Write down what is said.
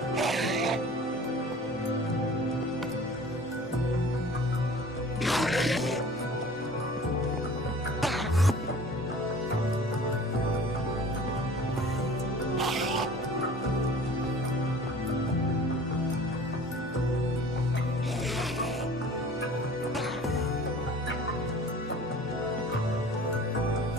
Yeah.